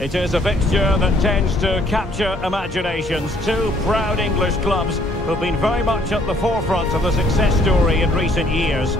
It is a fixture that tends to capture imaginations. Two proud English clubs who've been very much at the forefront of the success story in recent years.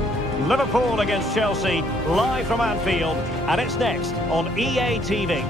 Liverpool against Chelsea, live from Anfield, and it's next on EA TV.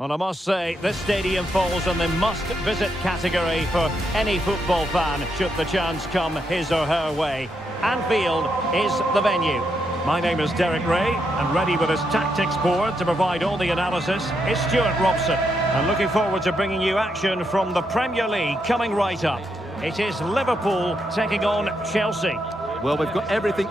And I must say, this stadium falls in the must-visit category for any football fan should the chance come his or her way. Anfield is the venue. My name is Derek Ray, and ready with his tactics board to provide all the analysis is Stuart Robson. And looking forward to bringing you action from the Premier League coming right up. It is Liverpool taking on Chelsea. Well, we've got everything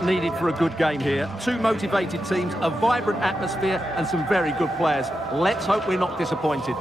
needed for a good game here. Two motivated teams, a vibrant atmosphere, and some very good players. Let's hope we're not disappointed.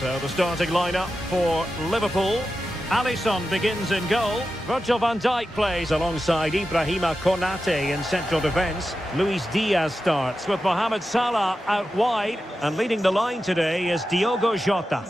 So the starting lineup for Liverpool. Alisson begins in goal. Virgil van Dijk plays alongside Ibrahima Konate in central defence. Luis Diaz starts with Mohamed Salah out wide. And leading the line today is Diogo Jota.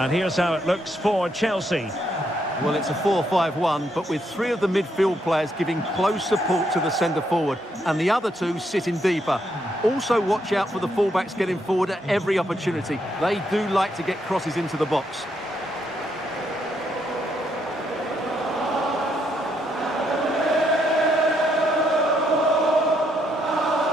And here's how it looks for Chelsea. Well, it's a 4-5-1, but with three of the midfield players giving close support to the centre forward, and the other two sitting deeper. Also watch out for the fullbacks getting forward at every opportunity. They do like to get crosses into the box.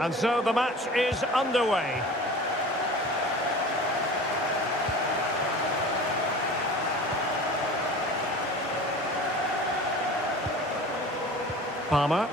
And so the match is underway. Palmer.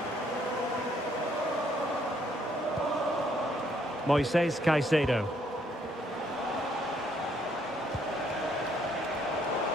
Moises Caicedo.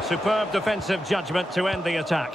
Superb defensive judgment to end the attack.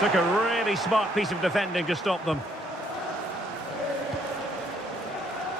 Took a really smart piece of defending to stop them.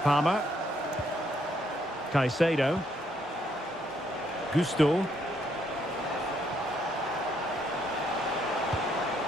Palmer. Caicedo. Gusto.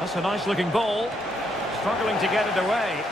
That's a nice looking ball. Struggling to get it away.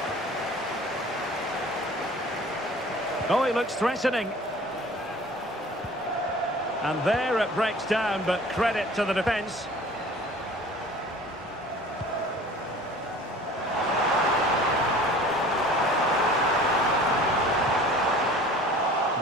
Oh, he looks threatening. And there it breaks down, but credit to the defence.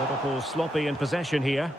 Liverpool sloppy in possession here.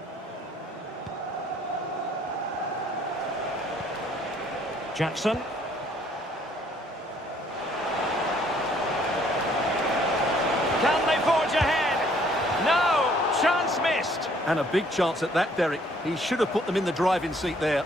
Jackson. Can they forge ahead? No! Chance missed! And a big chance at that, Derek. He should have put them in the driving seat there.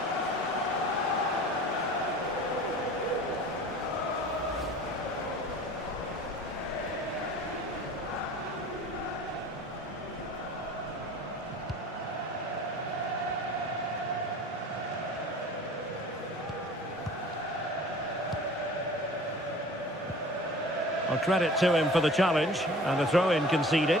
Well, credit to him for the challenge and the throw-in conceded.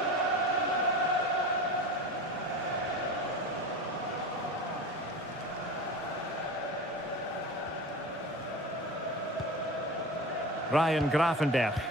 Ryan Gravenberch.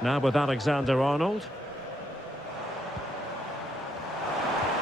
Now with Alexander-Arnold.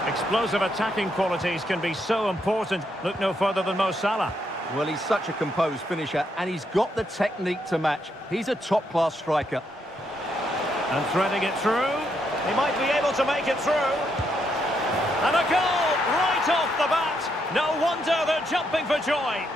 Explosive attacking qualities can be so important. Look no further than Mo Salah. Well, he's such a composed finisher, and he's got the technique to match. He's a top-class striker. And threading it through. He might be able to make it through. And a goal right off the bat. No wonder they're jumping for joy.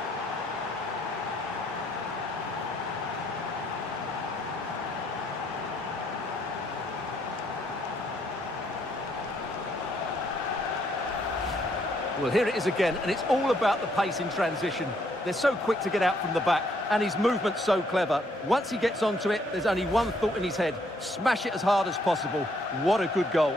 Well, here it is again, and it's all about the pace in transition. They're so quick to get out from the back, and his movement's so clever. Once he gets onto it, there's only one thought in his head. Smash it as hard as possible. What a good goal.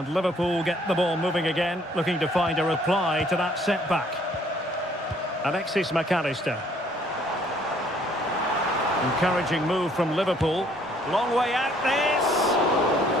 And Liverpool get the ball moving again, looking to find a reply to that setback. Alexis Mac Allister. Encouraging move from Liverpool. Long way out this.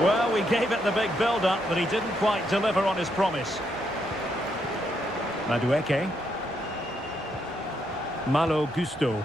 Well, we gave it the big build-up, but he didn't quite deliver on his promise. Madueke. Malo Gusto.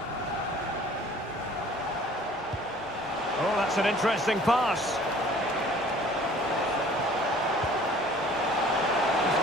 Oh, that's an interesting pass.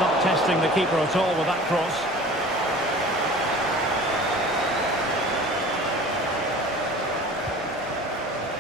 Not testing the keeper at all with that cross.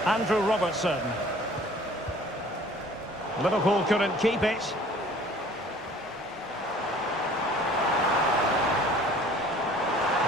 Andrew Robertson. Liverpool couldn't keep it.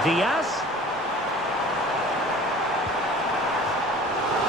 Diaz.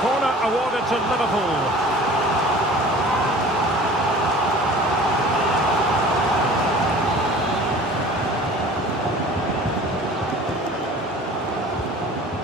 Corner awarded to Liverpool.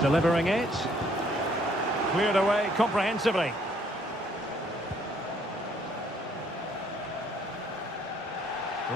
Delivering it. Cleared away comprehensively.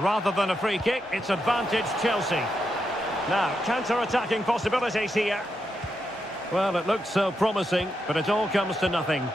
Rather than a free kick, it's advantage Chelsea. Now, counter-attacking possibilities here. Well, it looked so promising, but it all comes to nothing.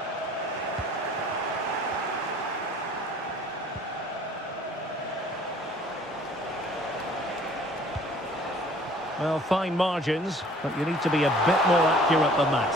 Well, fine margins, but you need to be a bit more accurate than that.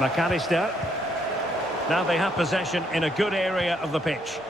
Mac Allister. Now they have possession in a good area of the pitch.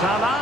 Salah.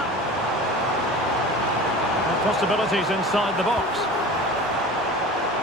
Possibilities inside the box.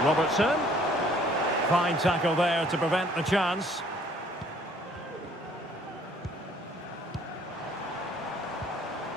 Robertson. Fine tackle there to prevent the chance.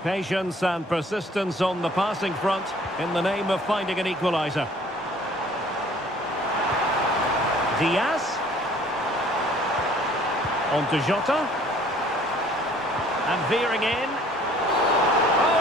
Patience and persistence on the passing front in the name of finding an equaliser. Diaz. On to Jota. And veering in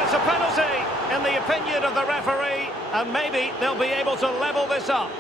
it's a penalty in the opinion of the referee, and maybe they'll be able to level this up.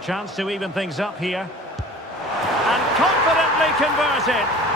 Chance to even things up here. And confidently converted.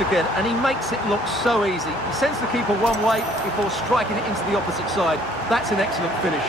Again, and he makes it look so easy. He sends the keeper one way before striking it into the opposite side. That's an excellent finish.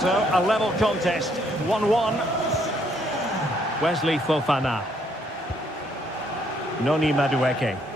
So, a level contest, 1-1. Wesley Fofana. Noni Madueke.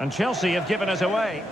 And Chelsea have given us away.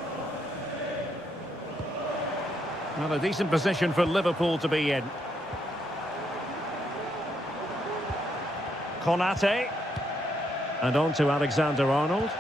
Another decent position for Liverpool to be in. Konate. And on to Alexander-Arnold.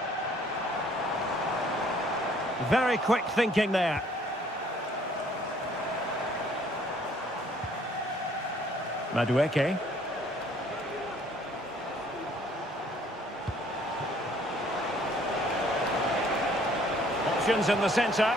Very quick thinking there. Madueke. Options in the centre.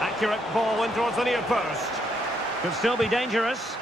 Accurate ball in towards the near post. Could still be dangerous.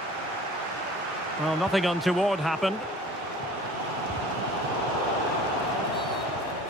Well, nothing untoward happened.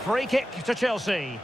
Free kick to Chelsea.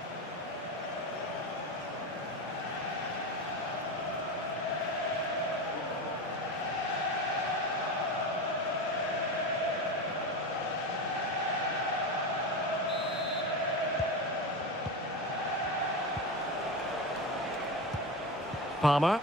Palmer,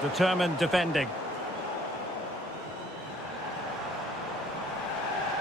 determined defending.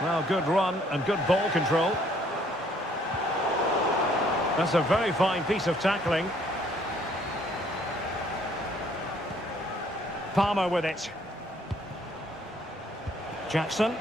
Well, good run and good ball control. That's a very fine piece of tackling. Palmer with it. Jackson.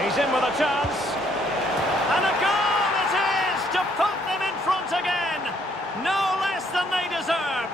He's in with a chance. And a goal it is to put them in front again. No less than they deserve.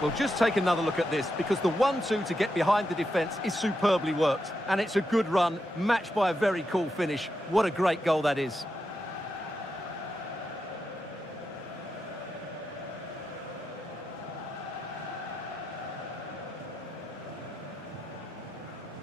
Well, just take another look at this, because the 1-2 to get behind the defence is superbly worked. And it's a good run, matched by a very cool finish. What a great goal that is.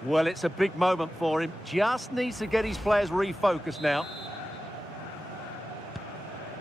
Well, it's a big moment for him. Just needs to get his players refocused now.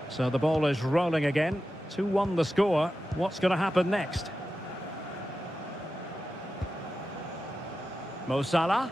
So the ball is rolling again. 2-1 the score. What's going to happen next? Mo Salah.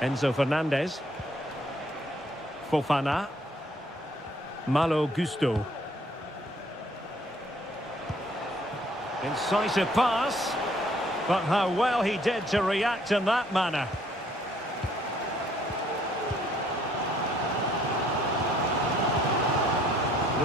Enzo Fernandez. Fofana. Malo Gusto. Incisive pass. But how well he did to react in that manner.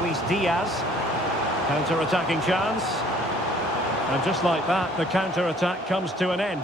Luis Diaz. Counter-attacking chance. And just like that, the counter-attack comes to an end.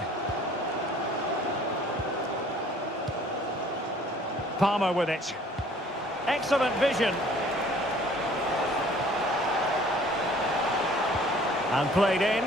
Palmer with it. Excellent vision. And played in.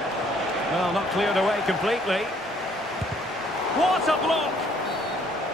Well, not cleared away completely. What a block!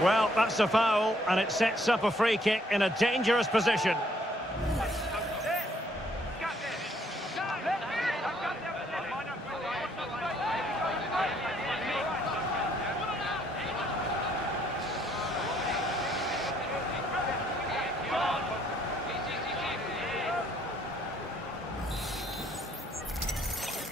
Well, that's a foul, and it sets up a free kick in a dangerous position.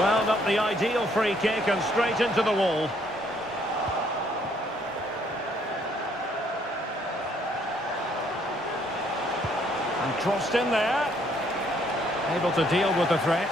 Well, not the ideal free kick and straight into the wall. And crossed in there. Able to deal with the threat.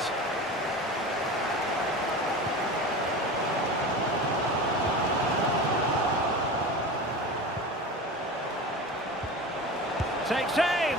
Takes aim.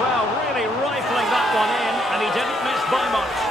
Well, really rifling that one in, and he didn't miss by much.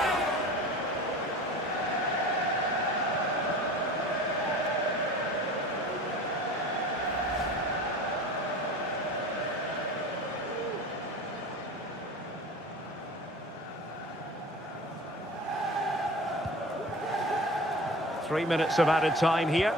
Three minutes of added time here.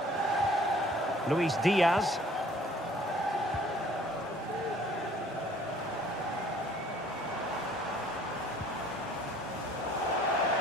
Luis Diaz.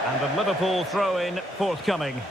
And the Liverpool throw-in forthcoming.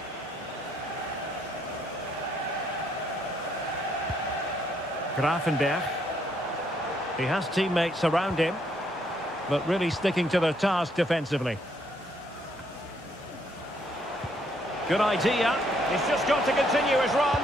Gravenberch. He has teammates around him, but really sticking to their task defensively. Good idea. He's just got to continue his run.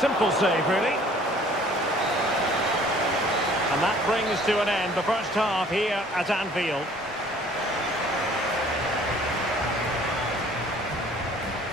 Simple save, really. And that brings to an end the first half here at Anfield.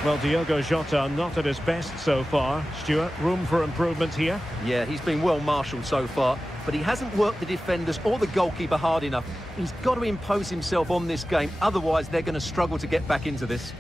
Well, Diogo Jota not at his best so far. Stuart, room for improvement here? Yeah, he's been well marshalled so far, but he hasn't worked the defenders or the goalkeeper hard enough. He's got to impose himself on this game, otherwise they're going to struggle to get back into this.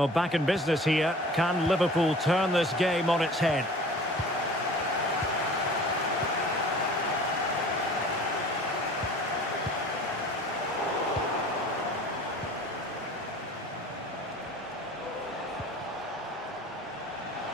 Well, back in business here. Can Liverpool turn this game on its head?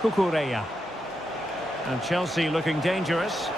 Cucurella. And Chelsea looking dangerous.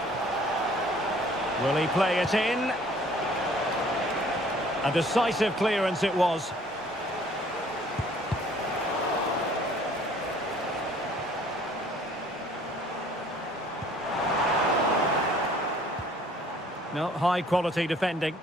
Will he play it in? A decisive clearance it was. No, high quality defending.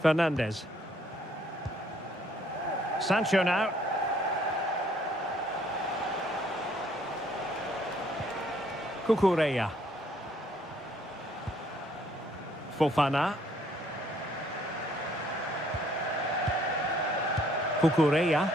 Fernandez. Sancho now. Cucurella. Fofana. Cucurella.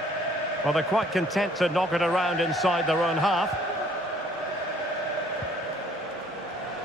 Well, they're quite content to knock it around inside their own half.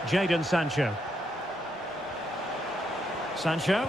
Jadon Sancho. Sancho.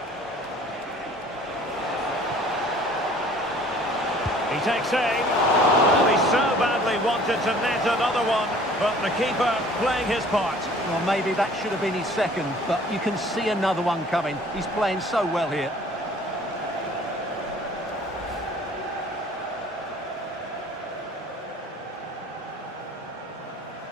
He takes aim. Well, he so badly wanted to net another one, but the keeper playing his part. Well, maybe that should have been his second, but you can see another one coming. He's playing so well here.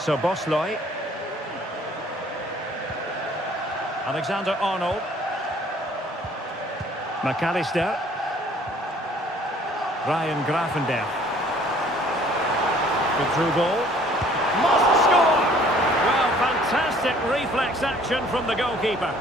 Szoboszlai. Alexander Arnold. Mac Allister. Ryan Gravenberch. Good through ball. Must score! Well, fantastic reflex action from the goalkeeper.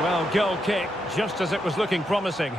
Well, goal kick, just as it was looking promising.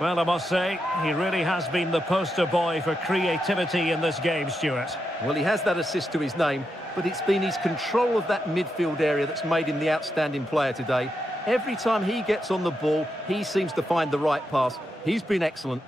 Well, I must say, he really has been the poster boy for creativity in this game, Stuart. Well, he has that assist to his name, but it's been his control of that midfield area that's made him the outstanding player today. Every time he gets on the ball, he seems to find the right pass. He's been excellent.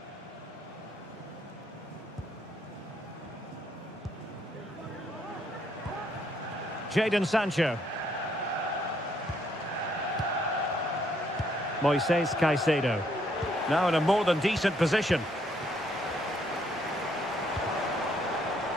Jadon Sancho. Moises Caicedo. Now in a more than decent position.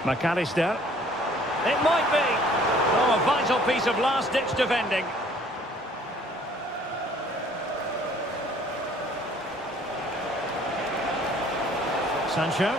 Mac Allister. It might be. Oh, a vital piece of last-ditch defending. Sancho.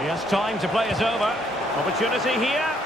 He has time to play it over. Opportunity here.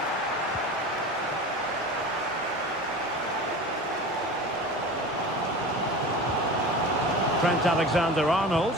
Trent Alexander-Arnold.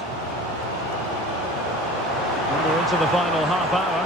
And we're into the final half hour.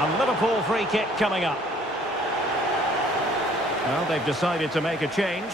A Liverpool free kick coming up. Well, they've decided to make a change.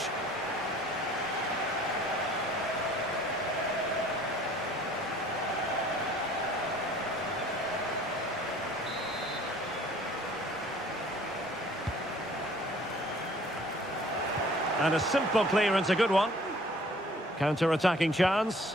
And a simple clearance, a good one. Counter-attacking chance.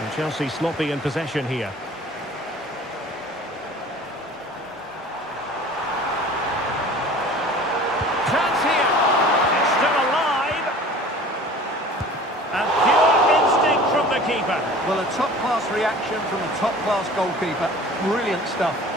And Chelsea sloppy in possession here. Chance here. Still alive. And pure instinct from the keeper. Well, a top-class reaction from a top-class goalkeeper. Brilliant stuff.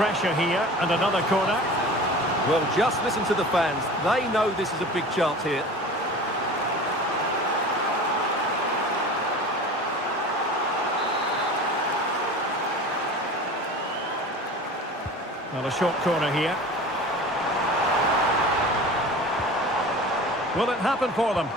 Pressure here, and another corner. Well, just listen to the fans. They know this is a big chance here. Well, a short corner here. Will it happen for them?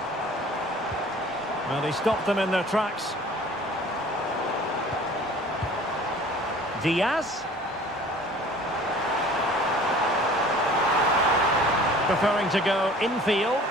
Well, they stopped them in their tracks. Diaz. Preferring to go infield.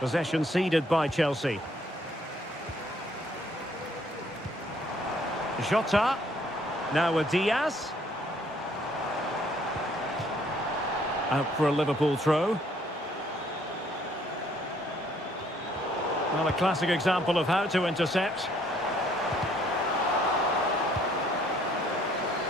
Possession ceded by Chelsea. Jota. Now with Diaz. Out for a Liverpool throw. Well, a classic example of how to intercept.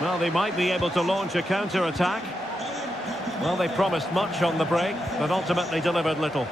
Well, they might be able to launch a counter-attack. Well, they promised much on the break, but ultimately delivered little.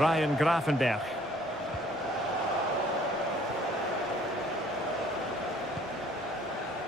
Ryan Gravenberch.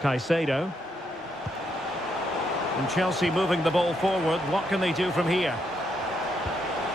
Caicedo. And Chelsea moving the ball forward. What can they do from here?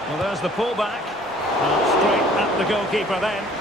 Well, there's the pullback. Straight at the goalkeeper then.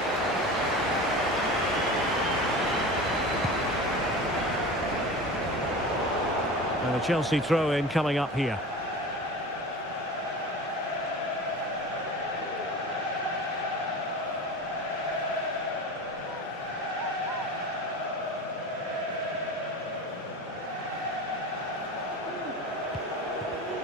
And a Chelsea throw-in coming up here.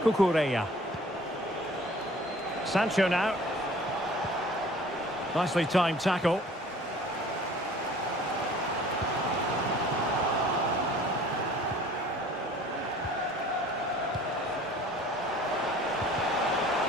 Cucurella. Sancho now. Nicely timed tackle.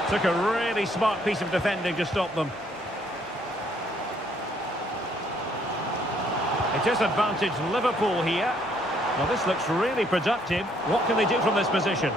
Took a really smart piece of defending to stop them. It is advantage Liverpool here. Well, this looks really productive. What can they do from this position?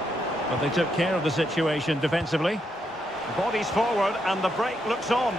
But they took care of the situation defensively. Bodies forward and the break looks on.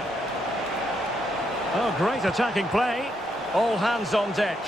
Oh, great attacking play. All hands on deck.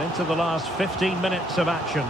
And into the last 15 minutes of action.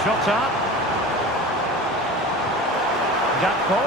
Jota. Gakpo.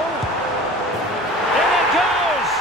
In it goes!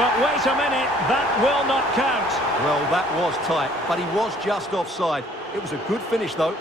But wait a minute, that will not count. Well, that was tight, but he was just offside. It was a good finish, though.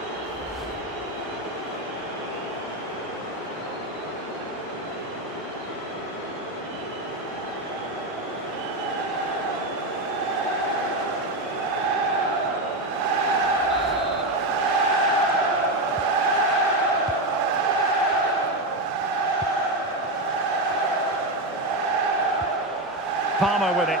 Palmer with it.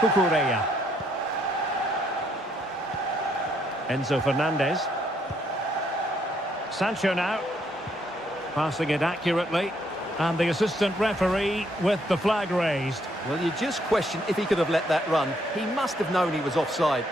Cucurella. Enzo Fernandez. Sancho now. Passing it accurately. And the assistant referee with the flag raised. Well, you just question if he could have let that run. He must have known he was offside.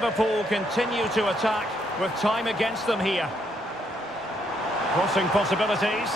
Liverpool continue to attack with time against them here. Crossing possibilities.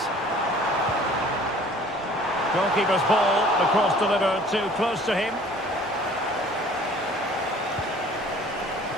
Goalkeeper's ball, the cross delivered too close to him.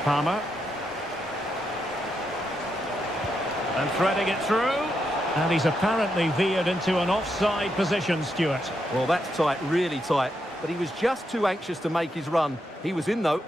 Palmer. And threading it through. And he's apparently veered into an offside position, Stuart. Well, that's tight, really tight. But he was just too anxious to make his run. He was in, though.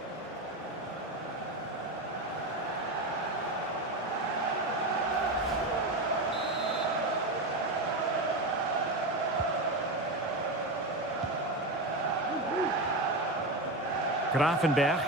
Gravenberch.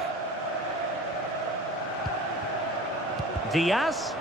Diaz.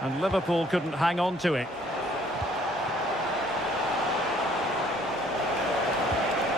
And Liverpool couldn't hang on to it.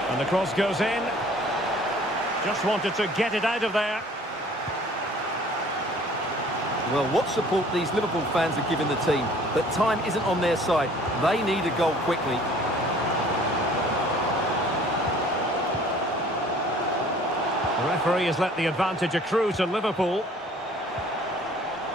And the cross goes in. Just wanted to get it out of there. Well, what support these Liverpool fans are giving the team. But time isn't on their side. They need a goal quickly. Referee has let the advantage accrue to Liverpool.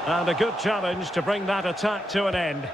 And a good challenge to bring that attack to an end.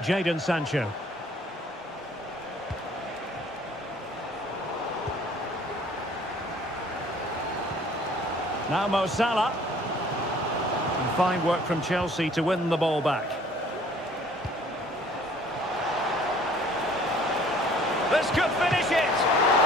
Jadon Sancho. Now Mo Salah. And fine work from Chelsea to win the ball back. This could finish it!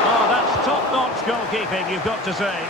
Oh, that's top-notch goalkeeping, you've got to say.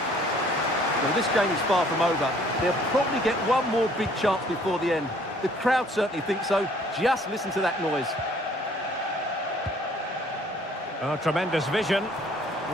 Well, this game is far from over. They'll probably get one more big chance before the end. The crowd certainly think so. Just listen to that noise. Oh, tremendous vision.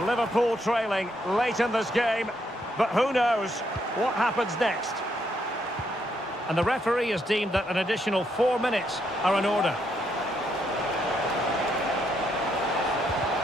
Liverpool trailing late in this game. But who knows what happens next. And the referee has deemed that an additional four minutes are in order.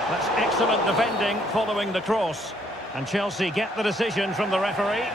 That's excellent defending following the cross. And Chelsea get the decision from the referee.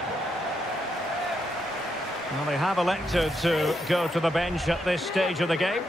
Well, they have elected to go to the bench at this stage of the game.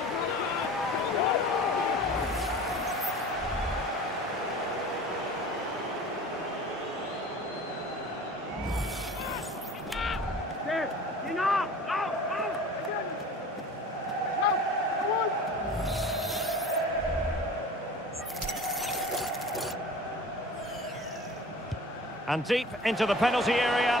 And deep into the penalty area.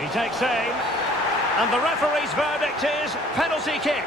He takes aim. And the referee's verdict is penalty kick.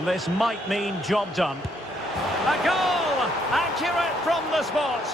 And this might mean job done. A goal! Accurate from the spot.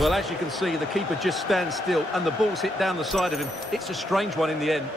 Well, as you can see, the keeper just stands still and the ball's hit down the side of him. It's a strange one in the end.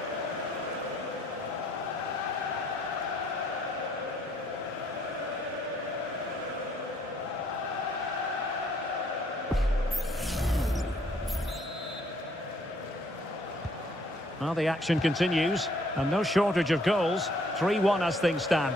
Well, the action continues, and no shortage of goals. 3-1 as things stand.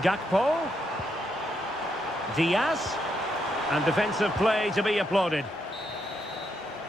Gakpo. Diaz. And defensive play to be applauded.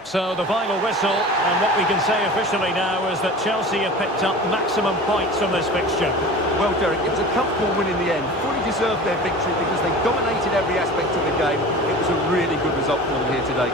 So the final whistle, and what we can say officially now is that Chelsea have picked up maximum points from this fixture. Well, Derek, it was a comfortable win in the end. Fully deserved their victory because they dominated every aspect of the game. It was a really good result for them here today.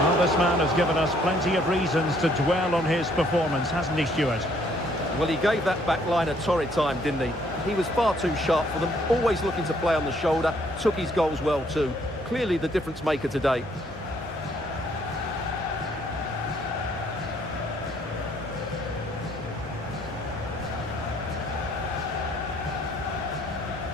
Well, this man has given us plenty of reasons to dwell on his performance, hasn't he, Stuart? Well, he gave that back line a torrid time, didn't he? He was far too sharp for them, always looking to play on the shoulder, took his goals well too. Clearly the difference maker today.